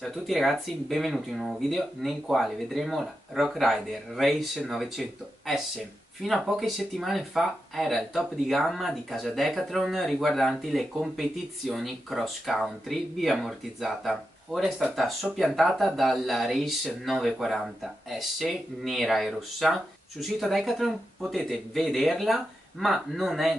Ciao a tutti ragazzi, benvenuti in un nuovo video nel quale vedremo la Rock Rider Race 900S. Fino a poche settimane fa era il top di gamma di casa Decathlon riguardanti le competizioni cross country via ammortizzata. Ora è stata soppiantata dalla Race 940S nera e rossa. Sul sito Decathlon potete vederla ma non è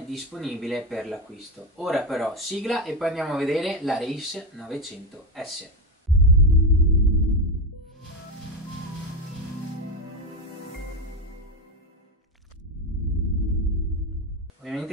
disponibile per l'acquisto. Ora però sigla e poi andiamo a vedere la Race 900S.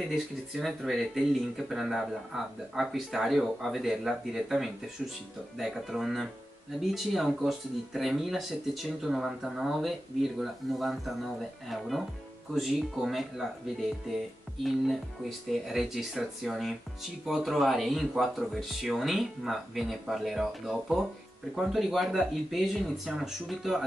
Ovviamente in descrizione troverete il link per andarla ad acquistare o a vederla direttamente sul sito Decathlon. La bici ha un costo di 3.799,99 euro così come la vedete in queste registrazioni. Si può trovare in quattro versioni ma ve ne parlerò dopo. Per quanto riguarda il peso iniziamo subito a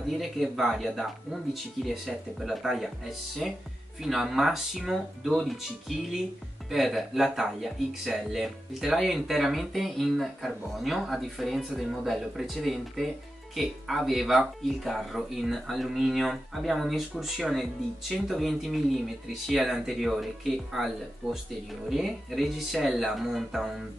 dire che varia da 11,7 kg per la taglia S fino a massimo 12 kg per la taglia XL. Il telaio è interamente in carbonio a differenza del modello precedente che aveva il carro in alluminio. Abbiamo un'escursione di 120 mm sia all'anteriore che al posteriore. Regisella monta un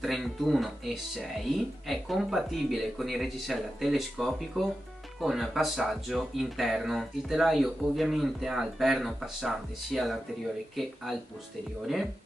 31,6, è compatibile con il regisella telescopico con passaggio interno. Il telaio ovviamente ha il perno passante sia all'anteriore che al posteriore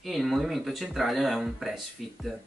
e il movimento centrale è un press fit.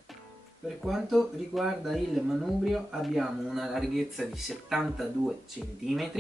Per quanto riguarda il manubrio abbiamo una larghezza di 72 cm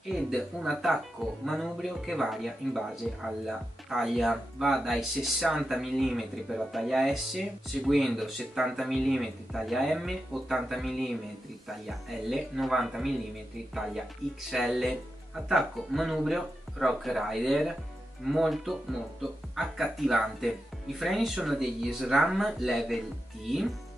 ed un attacco manubrio che varia in base alla taglia. Va dai 60 mm per la taglia S, seguendo 70 mm taglia M, 80 mm taglia L, 90 mm taglia XL. Attacco manubrio Rock Rider molto molto accattivante. I freni sono degli SRAM Level T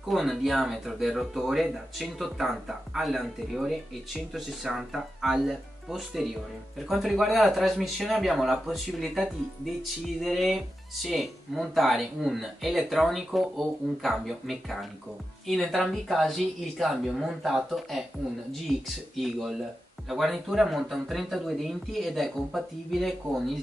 con diametro del rotore da 180 all'anteriore e 160 al posteriore. Per quanto riguarda la trasmissione abbiamo la possibilità di decidere se montare un elettronico o un cambio meccanico. In entrambi i casi il cambio montato è un GX Eagle. La guarnitura monta un 32 denti ed è compatibile con il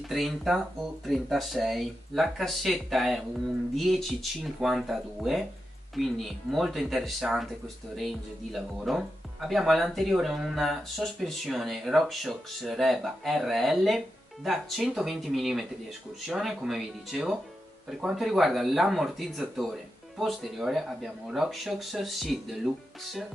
30 o 36. La cassetta è un 1052 quindi molto interessante questo range di lavoro abbiamo all'anteriore una sospensione RockShox Reba RL da 120 mm di escursione come vi dicevo. Per quanto riguarda l'ammortizzatore posteriore abbiamo RockShox Seed Lux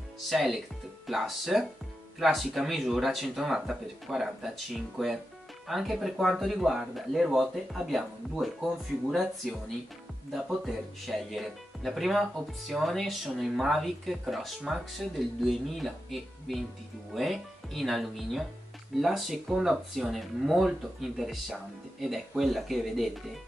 Select Plus classica misura 190x45 anche per quanto riguarda le ruote abbiamo due configurazioni da poter scegliere. La prima opzione sono i Mavic Crossmax del 2022 in alluminio. La seconda opzione molto interessante ed è quella che vedete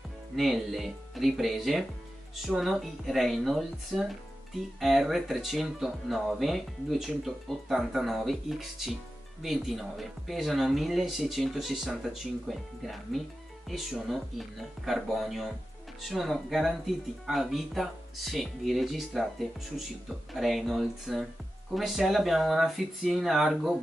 nelle riprese sono i Reynolds TR309 289 XC29 pesano 1665 grammi e sono in carbonio sono garantiti a vita se li registrate sul sito Reynolds. Come sella abbiamo una fizzina Argo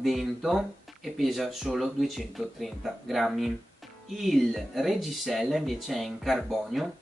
Vento e pesa solo 230 grammi. Il reggisella invece è in carbonio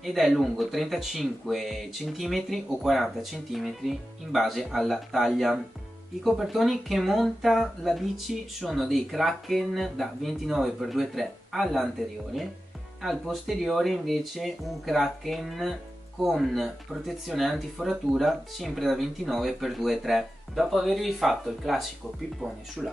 ed è lungo 35 cm o 40 cm in base alla taglia. I copertoni che monta la bici sono dei Kraken da 29x23 all'anteriore al posteriore invece un Kraken con protezione antiforatura sempre da 29 x 2,3 dopo avervi fatto il classico pippone sulla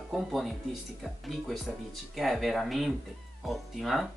componentistica di questa bici che è veramente ottima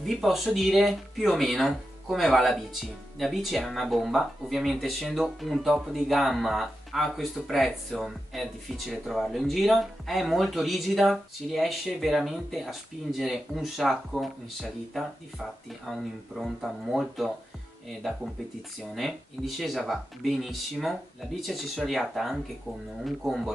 vi posso dire più o meno come va la bici? La bici è una bomba ovviamente essendo un top di gamma a questo prezzo è difficile trovarlo in giro è molto rigida si riesce veramente a spingere un sacco in salita difatti ha un'impronta molto eh, da competizione. In discesa va benissimo la bici accessoriata anche con un combo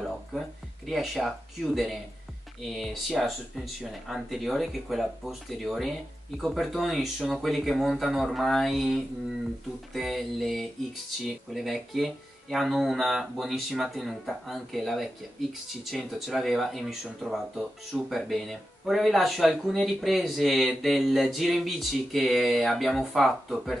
lock che riesce a chiudere eh, sia la sospensione anteriore che quella posteriore. I copertoni sono quelli che montano ormai in tutte le XC quelle vecchie e hanno una buonissima tenuta. Anche la vecchia XC100 ce l'aveva e mi sono trovato super bene. Ora vi lascio alcune riprese del giro in bici che abbiamo fatto per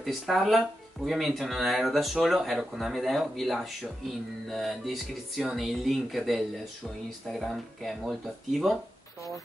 testarla ovviamente non ero da solo ero con Amedeo vi lascio in eh, descrizione il link del suo Instagram che è molto attivo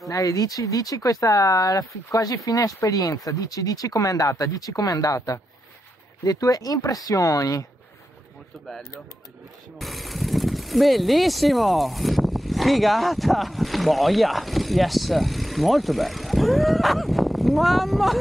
dai dici, dici questa quasi fine esperienza dici, dici com'è andata dici com'è andata le tue impressioni molto bello, bellissimo. Bellissimo! Figata! Boia! Yes! Molto bello! Mamma!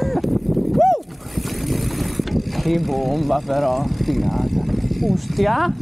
Che bomba però! Figata! Ustia!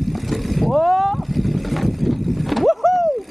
Oh! Woohoo!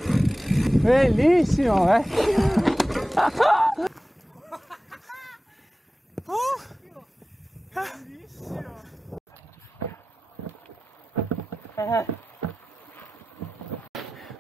Bellissimo vecchio!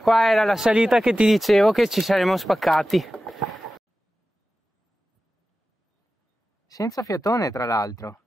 Qua era la salita che ti dicevo che ci saremmo spaccati. Senza fiatone tra l'altro.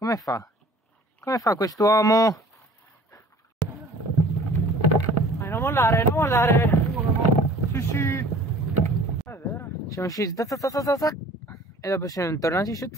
Come fa? Come fa quest'uomo? non mollare, non mollare. Sì, sì. È vero. Siamo usciti. E dopo siamo tornati su.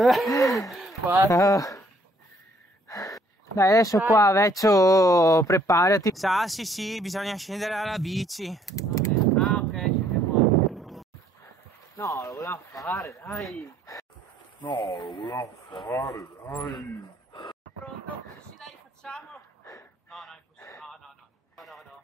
dai adesso qua vecchio preparati. Ah sì sì bisogna scendere alla bici. Ah ok scendiamo no lo volevamo fare dai. No lo volevamo fare dai. Pronto? Sì dai facciamo. No no è possibile no no no. No no no.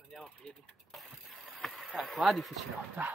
Andiamo a piedi. Eh, qua difficilotta.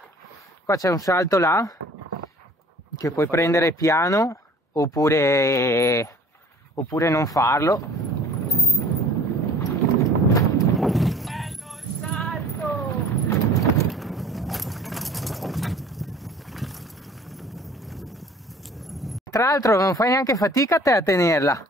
Qua c'è un salto là che puoi prendere piano oppure, oppure non farlo. Bello il salto! Tra l'altro non fai neanche fatica a te a tenerla.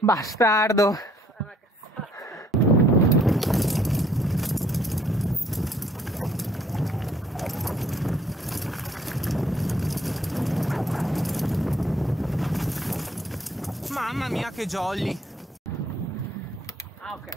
Bastardo. Mamma mia che jolly! Ah ok.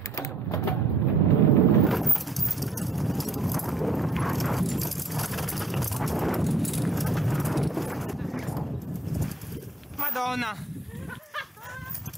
Madonna!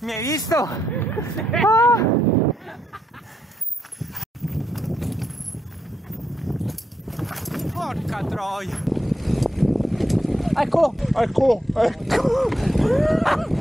Mi hai visto? Ah! Porca troia! Eccolo! Eccolo! Eccolo!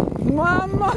Mamma,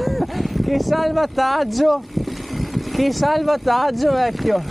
che salvataggio! Che salvataggio vecchio!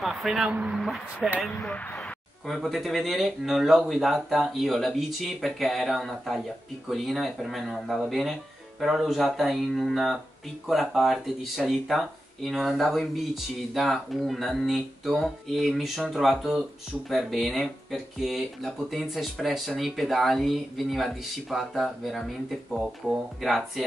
Ma frena un macello! Come potete vedere non l'ho guidata io la bici perché era una taglia piccolina e per me non andava bene, però l'ho usata in una piccola parte di salita e non andavo in bici da un annetto e mi sono trovato super bene perché la potenza espressa nei pedali veniva dissipata veramente poco grazie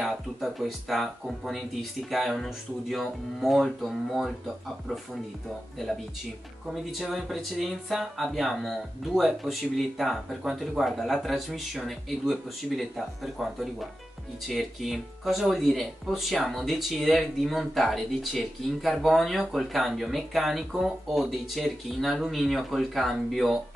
a tutta questa componentistica e uno studio molto molto approfondito della bici. Come dicevo in precedenza abbiamo due possibilità per quanto riguarda la trasmissione e due possibilità per quanto riguarda i cerchi. Cosa vuol dire? Possiamo decidere di montare dei cerchi in carbonio col cambio meccanico o dei cerchi in alluminio col cambio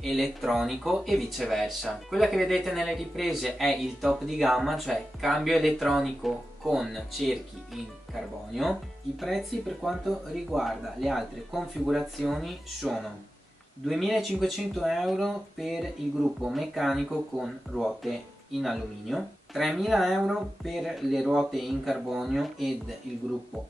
elettronico e viceversa. Quella che vedete nelle riprese è il top di gamma, cioè cambio elettronico con cerchi in carbonio. I prezzi per quanto riguarda le altre configurazioni sono 2500 euro per il gruppo meccanico con ruote in alluminio 3.000 euro per le ruote in carbonio ed il gruppo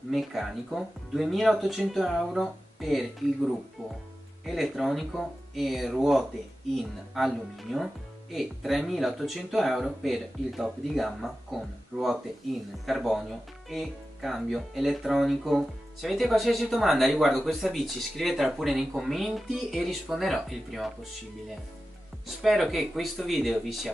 meccanico, 2.800 euro per il gruppo elettronico e ruote in alluminio e 3.800 euro per il top di gamma con ruote in carbonio e cambio elettronico. Se avete qualsiasi domanda riguardo questa bici scrivetela pure nei commenti e risponderò il prima possibile. Spero che questo video vi sia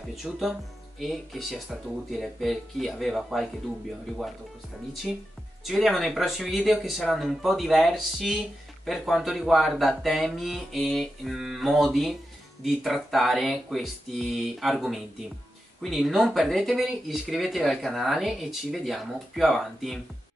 piaciuto e che sia stato utile per chi aveva qualche dubbio riguardo questa bici. Ci vediamo nei prossimi video che saranno un po' diversi per quanto riguarda temi e mm, modi di trattare questi argomenti. Quindi non perdeteveli, iscrivetevi al canale e ci vediamo più avanti.